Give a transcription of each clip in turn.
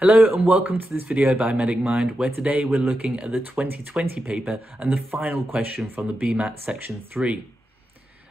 Hello and welcome to this video by Medic Mind, where today we're looking at the 2020 paper and the final question from the BMAT section 3.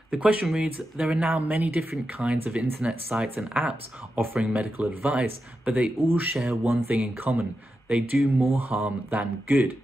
The question reads, there are now many different kinds of internet sites and apps offering medical advice, but they all share one thing in common. They do more harm than good.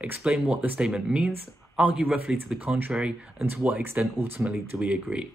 Explain what the statement means, argue roughly to the contrary, and to what extent ultimately do we agree.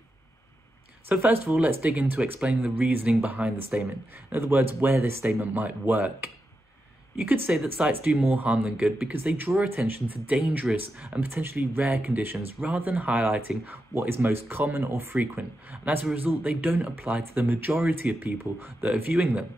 So first of all, let's dig into explaining the reasoning behind the statement. In other words, where this statement might work. You could say that sites do more harm than good because they draw attention to dangerous and potentially rare conditions rather than highlighting what is most common or frequent. And as a result, they don't apply to the majority of people that are viewing them.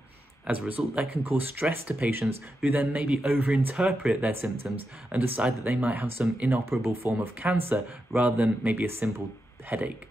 As a result, that can cause stress to patients who then maybe overinterpret their symptoms and decide that they might have some inoperable form of cancer rather than maybe a simple headache.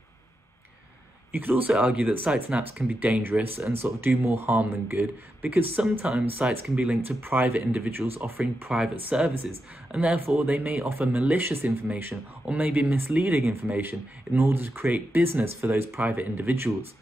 You could also argue that sites and apps can be dangerous and sort of do more harm than good because sometimes sites can be linked to private individuals offering private services and therefore they may offer malicious information or maybe misleading information in order to create business for those private individuals.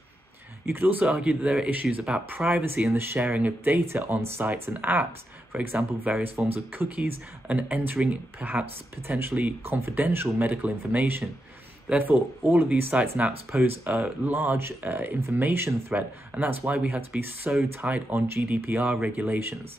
You could also argue that there are issues about privacy and the sharing of data on sites and apps, for example, various forms of cookies and entering perhaps potentially confidential medical information. Therefore, all of these sites and apps pose a large uh, information threat, and that's why we have to be so tight on GDPR regulations.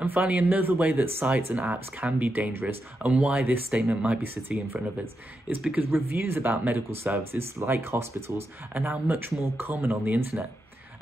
And finally, another way that sites and apps can be dangerous and why this statement might be sitting in front of us is because reviews about medical services, like hospitals, are now much more common on the internet.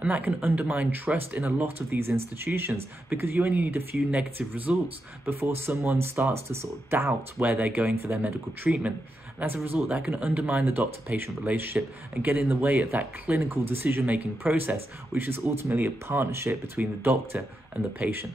And that can undermine trust in a lot of these institutions because you only need a few negative results before someone starts to sort of doubt where they're going for their medical treatment. And as a result, that can undermine the doctor-patient relationship and get in the way of that clinical decision-making process, which is ultimately a partnership between the doctor and the patient.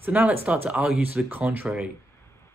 So now let's start to argue to the contrary.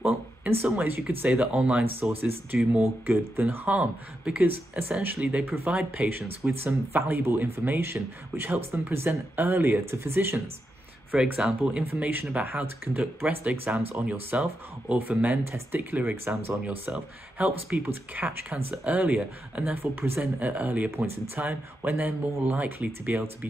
Well, in some ways you could say that online sources do more good than harm because essentially they provide patients with some valuable information which helps them present earlier to physicians. For example, information about how to conduct breast exams on yourself or for men testicular exams on yourself helps people to catch cancer earlier and therefore present at earlier points in time when they're more likely to be able to be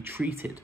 treated.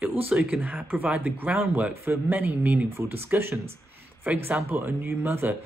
It also can provide the groundwork for many meaningful discussions. For example, a new mother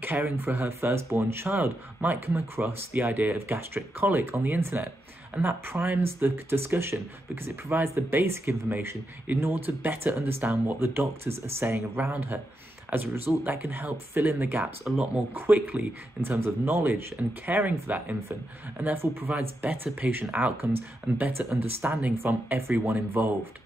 caring for her firstborn child might come across the idea of gastric colic on the internet and that primes the discussion because it provides the basic information in order to better understand what the doctors are saying around her. As a result, that can help fill in the gaps a lot more quickly in terms of knowledge and caring for that infant, and therefore provides better patient outcomes and better understanding from everyone involved.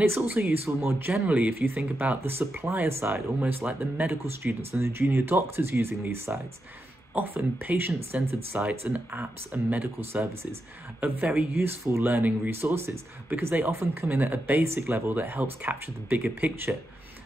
And it's also useful more generally if you think about the supplier side, almost like the medical students and the junior doctors using these sites. Often patient-centered sites and apps and medical services are very useful learning resources because they often come in at a basic level that helps capture the bigger picture.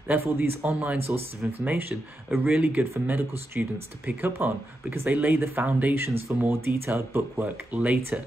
Therefore, these online sources of information are really good for medical students to pick up on because they lay the foundations for more detailed bookwork later.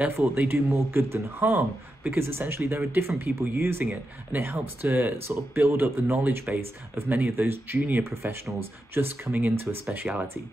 Therefore, they do more good than harm because essentially there are different people using it and it helps to sort of build up the knowledge base of many of those junior professionals just coming into a speciality.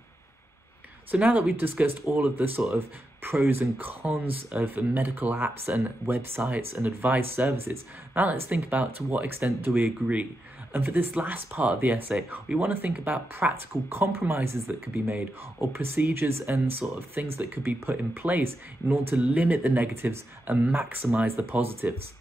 So now that we've discussed all of the sort of pros and cons of medical apps and websites and advice services, now let's think about to what extent do we agree. And for this last part of the essay, we want to think about practical compromises that could be made or procedures and sort of things that could be put in place in order to limit the negatives and maximize the positives.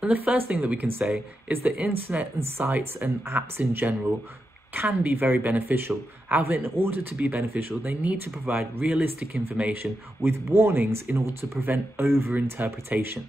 And the first thing that we can say is that internet and sites and apps in general can be very beneficial. However, in order to be beneficial, they need to provide realistic information with warnings in order to prevent overinterpretation.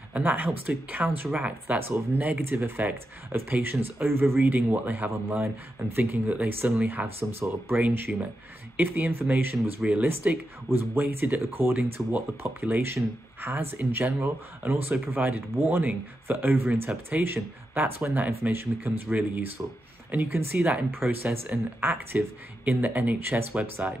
And that helps to counteract that sort of negative effect of patients overreading what they have online and thinking that they suddenly have some sort of brain tumor. If the information was realistic, was weighted according to what the population has in general, and also provided warning for overinterpretation, that's when that information becomes really useful. And you can see that in process and active in the NHS website.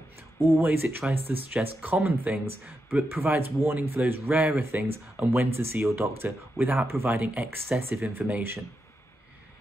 Always it tries to suggest common things, but provides warning for those rarer things and when to see your doctor without providing excessive information.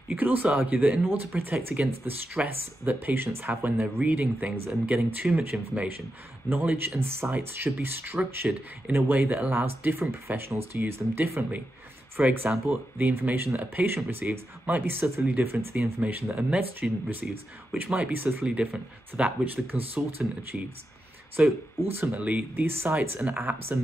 You could also argue that in order to protect against the stress that patients have when they're reading things and getting too much information, knowledge and sites should be structured in a way that allows different professionals to use them differently. For example, the information that a patient receives might be subtly different to the information that a med student receives, which might be subtly different to that which the consultant achieves. So ultimately, these sites and apps and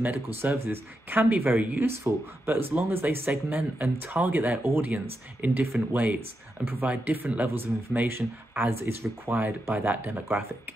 medical services can be very useful, but as long as they segment and target their audience in different ways and provide different levels of information as is required by that demographic.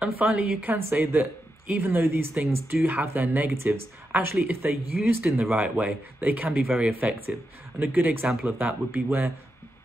And finally, you can say that even though these things do have their negatives, actually, if they're used in the right way, they can be very effective. And a good example of that would be where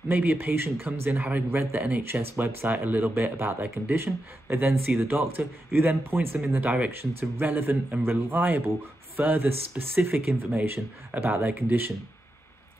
maybe a patient comes in having read the NHS website a little bit about their condition. They then see the doctor, who then points them in the direction to relevant and reliable, further specific information about their condition.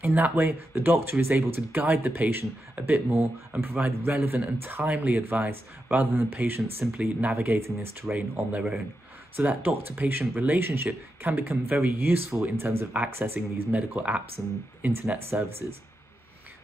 In that way, the doctor is able to guide the patient a bit more and provide relevant and timely advice rather than the patient simply navigating this terrain on their own. So that doctor-patient relationship can become very useful in terms of accessing these medical apps and internet services.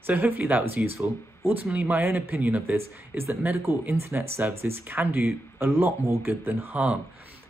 So hopefully that was useful. Ultimately, my own opinion of this is that medical internet services can do a lot more good than harm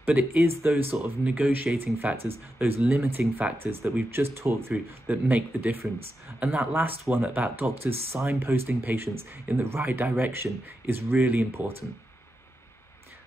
but it is those sort of negotiating factors, those limiting factors that we've just talked through that make the difference. And that last one about doctors signposting patients in the right direction is really important.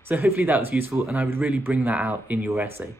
So hopefully that was useful and I would really bring that out in your essay.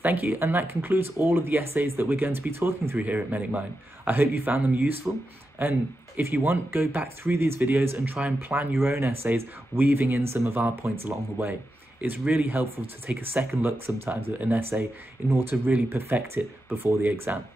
Thank you, and that concludes all of the essays that we're going to be talking through here at Medic Mind. I hope you found them useful, and if you want, go back through these videos and try and plan your own essays, weaving in some of our points along the way it's really helpful to take a second look sometimes at an essay in order to really perfect it before the exam.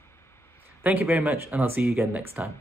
Thank you very much, and I'll see you again next time.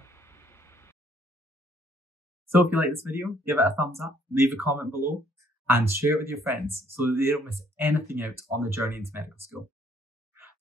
So if you like this video, give it a thumbs up, leave a comment below, and share it with your friends so that they don't miss anything out on the journey into medical school.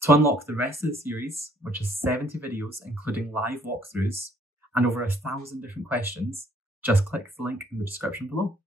To unlock the rest of the series, which is 70 videos including live walkthroughs and over a thousand different questions, just click the link in the description below.